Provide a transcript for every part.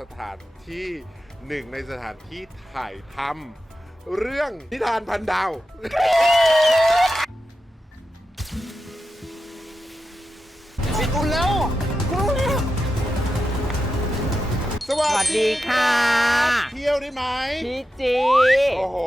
สถานที่หนึ่งในสถานที่ถ่ายทำเรื่องนิทานพันดาว ปิดอุ่นแล้วกูรู้แล้วสวัสวัสดีค่ะ เที่ยวได้ไหม พี่จี โอ้โห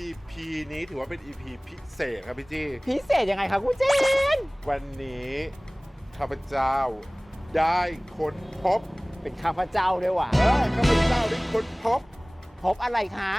EP นี้ถือว่าเป็น EP พิเศษครับพี่จี้ พิเศษยังไงคะคุณเจนวันนี้ข้าพเจ้าได้ค้นพบ เป็นข้าพเจ้าด้วยว่ะเออข้าพเจ้าได้ค้นพบ พบอะไรคะ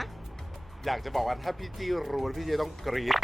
อยากจะบอกว่าถ้าพี่จี้รู้พี่จี้ต้องกรี๊ด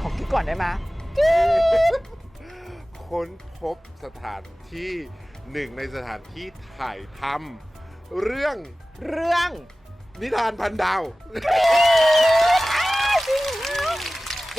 ขอคิดก่อนได้ไหมค้นพบสถานที่หนึ่งในสถานที่ถ่ายทำเรื่องเรื่องนิทานพันดาว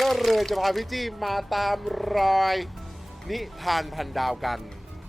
ก็เลยจะพาพี่จี้มาตามรอย นิทานพันดาวกัน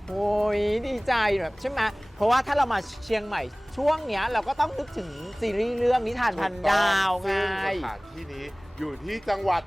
โอ้ยดีใจแบบใช่ไหมเพราะว่าถ้าเรามาเชียงใหม่ช่วงเนี้ยเราก็ต้องนึกถึงซีรีส์เรื่องนิทานพันดาวไงซึ่งสถานที่นี้อยู่ที่จังหวัด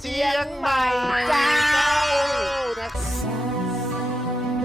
เชียงใหม่เจ้านะครับ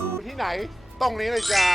อยู่ที่ไหนตรงนี้เลยจ้า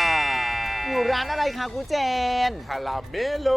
อยู่ร้านอะไรคะคุณเจนคาราเมโล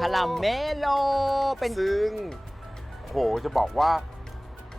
คาราเมโล เป็น ซึ่งโหจะบอกว่า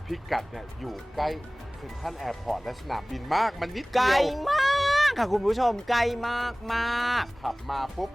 พิกัดเนี่ยอยู่ใกล้เซ็นทรัลแอร์พอร์ตและสนามบินมากมันนิดไกลเดียวมากค่ะคุณผู้ชมไกลมากมากขับมาปุ๊บ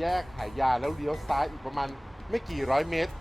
แยกหายาแล้วเลี้ยวซ้ายอีกประมาณไม่กี่ร้อยเมตร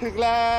ถึงแล้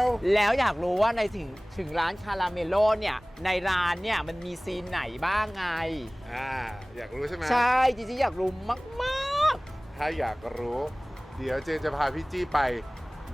ว แล้วอยากรู้ว่าในถึงถึงร้านคาราเมโลเนี่ย ในร้านเนี่ยมันมีซีนไหนบ้างไง อ่า อยากรู้ใช่ไหมใช่จริงๆอยากรู้มากถ้าอยากรู้ เดี๋ยวเจนจะพาพี่จี้ไป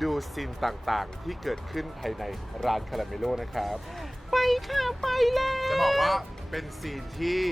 ดูซีนต่างๆ ที่เกิดขึ้นภายในร้านคาราเมโลนะครับๆไปค่ะ ไปแล้ว จะบอกว่าเป็นซีนที่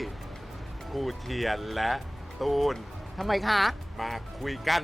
กูเทียนและตูน ทำไมคะ มาคุยกัน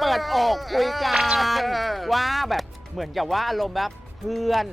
เปิดอกคุยกันเออ ว่าแบบเหมือนกับว่าอารมณ์แบบเพื่อน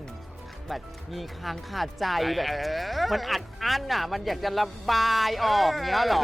แบบมีค้างคาใจแบบเออมันอัดอั้นอะ มันอยากจะระบายออกเนี้ยเหรอ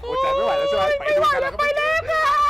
โอ้ใจไม่ไหวแล้วใช่ไหมไปดูกันแล้วก็ไปแล้วค่ะ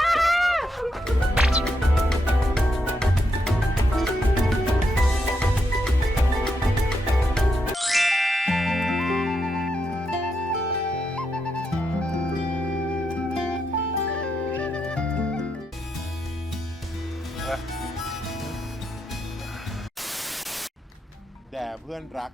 แด่เพื่อนรัก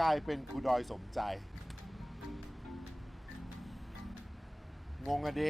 กลายเป็นครูดอยสมใจ งงอะเด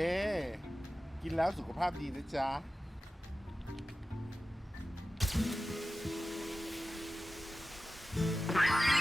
กินแล้วสุขภาพดีนะจ๊ะสุ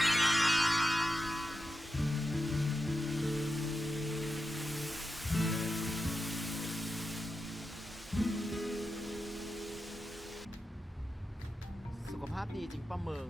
าพดีจริงป้าเมือง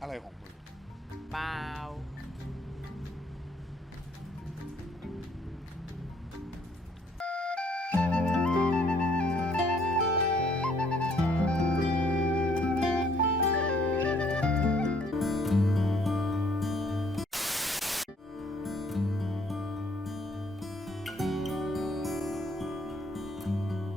อะไรของมึงเปล่า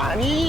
มานี่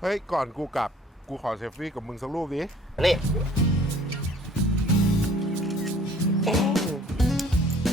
เฮ้ย ก่อนกูกลับ กูขอเซลฟี่กับมึงสักรูปดินี่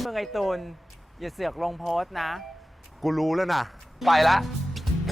มึงไอตูนอย่าเสือกลงโพสต์นะ กูรู้แล้วนะ ไปละ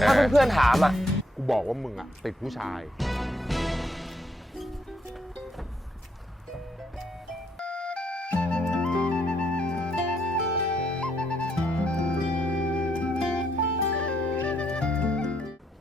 ถ้าเพื่อนๆถามอะ กูบอกว่ามึงอะติดผู้ชาย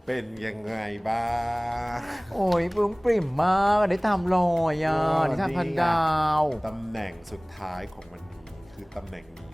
เป็นยังไงบ้าง โอ้ยปลื้มปริ่มมากได้ทำรอยอะเออได้ทำพันนี่ไงดาว ตำแหน่งสุดท้ายของวันนี้คือตำแหน่งนี้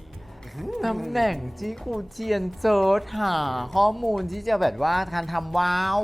ตำแหน่งที่ครูเทียนเจิร์ชหาข้อมูลที่จะแบบว่าการทำว้าว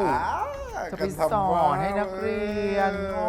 จะไปสอนให้นักเรียนโอ้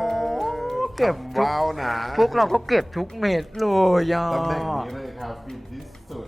เก็บทุก ว้าวนะพวกเราก็เก็บทุกเม็ดเลยอะตำแหน่งนี้เลยครับฟินที่สุด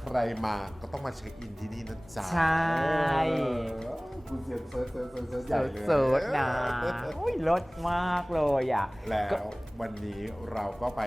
ใครมาก็ต้องมาเช็คอินที่นี่นะจ๊ะใช่ เออคุณเสียงเซิร์ชเซิร์ชเซิร์ชเซิร์ชใหเสิญ่ร์ชเลย เสิร์ชนะโอ้ยลดมากเลยอะ แล้วก็วันนี้เราก็ไป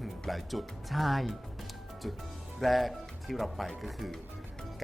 อืมหลายจุดใช่ จุด แรกที่เราไปก็คือ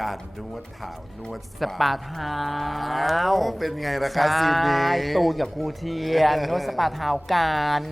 การนวดเท้านวดสปาเท้าเป็นไงล่ะใชคะซีนนี้่ตูนกับครูเทียนนวดสปาเท้ากัน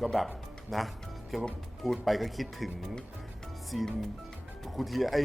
ก็แบบนะเกี่ยวกับพูดไปก็คิดถึงซีนคุณทีไอ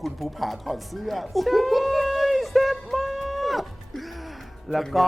คุณภูผาถอดเสื้อใช่แซ่บมาก แล้วก็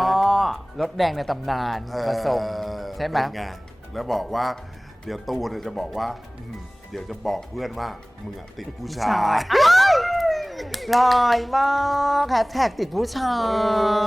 รถแดงในตำนานเออมาส่ง ใช่ไหม เป็นไงแล้วบอกว่า เดี๋ยวตูนเนี่ยจะบอกว่าอืม เดี๋ยวจะบอกเพื่อนว่ามึงอะติดผู้ชายอ้าวลอยมากแฮชแท็กติดผู้ชา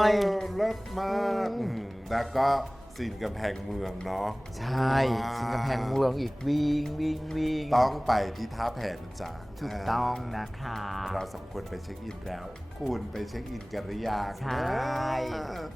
ยเออเลิศมากอืมอืมแล้วก็ซีนกำแพงเมืองเนาะใช่สิงกำแพงเมืองอีกวิ่งวิ่งวิ่งต้องไปที่ท่าแพนะจ๊ะถูกต้องนะคะ เราสองคนไปเช็คอินแล้ว คุณไปเช็คอินกันหรือยังใช่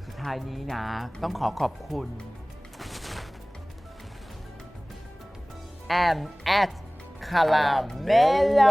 สุดท้ายนี้นะ ต้องขอขอบคุณแอมแอด คาราเมโล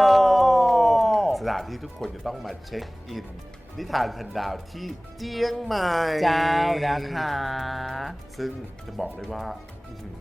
สถานที่ทุกคนจะต้องมาเช็คอิน นิทานพันดาวที่เจียงใหม่เจ้านะคะ ซึ่งจะบอกเลยว่าอื้อหือ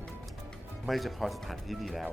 ไม่เฉพาะสถานที่ดีแล้ว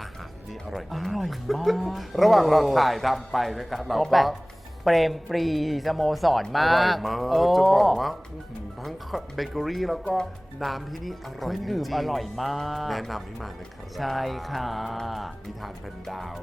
อาหารที่นี่อร่อยอมาก ร่อยมาก ระหว่างเราถ่ายทำไปนะครับ เราก็แบก็บ เปรมปรีสโมสรอมาร่อยกมากโอ้จะบอกว่าอื้อหือทั้งเบเกอรี่แล้วก็น้ำที่นี่อเคร่อยรื่องจริดื่มงๆอร่อยมาก แนะนำให้มานะครับใช่ค่ะ นิทานพันดาว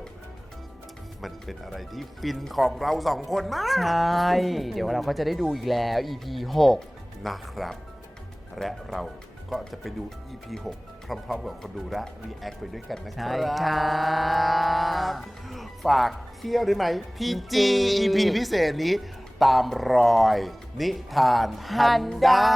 มันเป็นอะไรที่ฟินของเราสองคนมาก ใช่ เดี๋ยวเราก็จะได้ดูอีกแล้ว EP นะครับ และเราก็จะไปดู EP 6 พร้อมๆกับคนดูและรีแอคไปด้วยกันนะ6ครัใช่ค่ะบฝากเที่ยวได้ไหมพีจี PG EP พิเศษนี้ตามรอย นิทานพันดา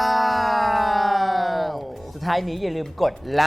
วสุดท้ายนี้อย่าลืมกดไล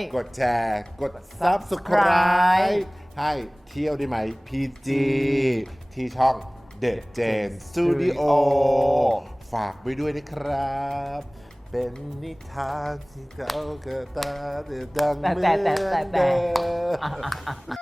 ค์ กดแชร์ กด Subscribe Subscribe ให้เที่ยวได้ไหม PG ที่ช่อง The Jane Studio ฝากไว้ด้วยนะครับ เป็นนิทานที่เขาเกิดตาเดือดดังแต่เหมือนแต่แต่แต่แต่เดิม